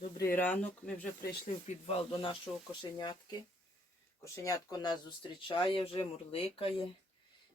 Добрий ранок. Ми вже прийшли в підвал до нашого кошенятки. Кошенятко нас зустрічає, вже мурликає.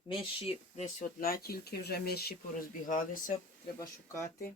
Миші десь одна тільки вже миші порозбігалися, треба шукати.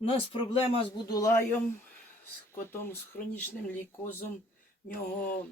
У нас проблема з будулаєм, з котом з хронічним лейкозом. В нього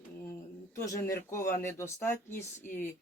теж ниркова недостатність і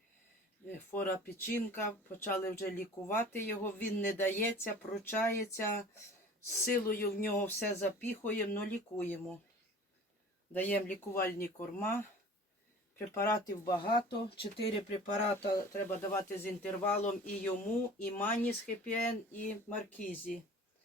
е, фора печінка. Почали вже лікувати його. Він не дається, пручається. Силою в нього все запіхуємо, але лікуємо. Даємо лікувальні корма. Препаратів багато. Чотири препарати треба давати з інтервалом і йому, і мані з ХПН, і маркізі.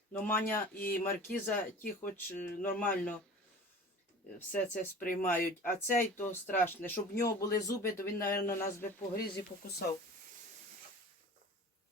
Ну, маня і маркіза ті хоч е, нормально е, все це сприймають. А цей то страшне. Щоб в нього були зуби, то він, мабуть, нас би погриз і покусав.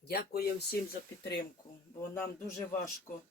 Дякуємо всім за підтримку, бо нам дуже важко.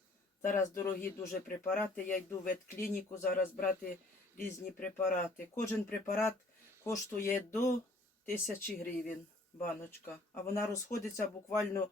Зараз дорогі дуже препарати. Я йду в ветклініку зараз брати різні препарати. Кожен препарат коштує до тисячі гривень баночка, а вона розходиться буквально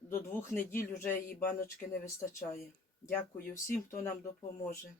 до двох неділь вже її баночки не вистачає. Дякую всім, хто нам допоможе.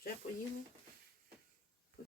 Вже поїли?